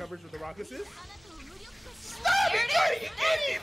coverage with the Rockets is? Stop it, Cody! You can't be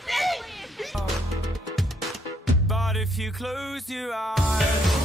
me! But if you close your eyes,